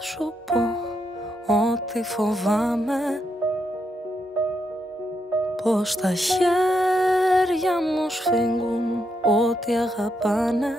σου πω ότι φοβάμαι Πως τα χέρια μου σφίγγουν ό,τι αγαπάνε.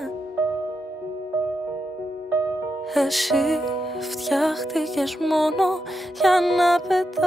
Εσύ φτιάχτηκες μόνο για να πετάς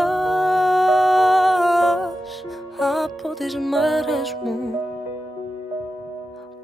Από τις μέρες μου.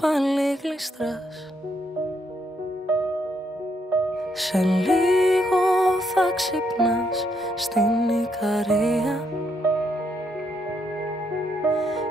Πάλι γλιστράς Σε λίγο θα ξυπνάς στην Ικαρία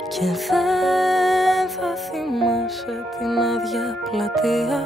Και δεν θα θυμάσαι την άδεια πλατεία.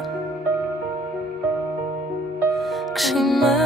Ξημέρωμα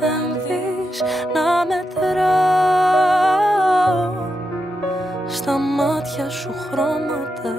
πένθεις να μετράω. Στα μάτια σου χρώματα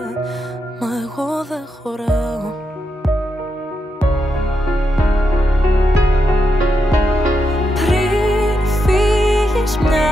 μα εγώ δεν χωράω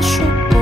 σου πω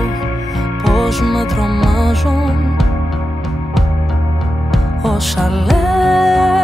πως με τρομάζουν όσα λέω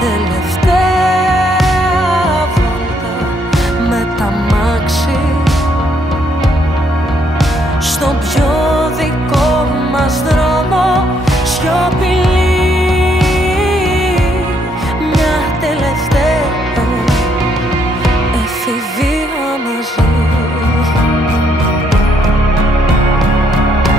The if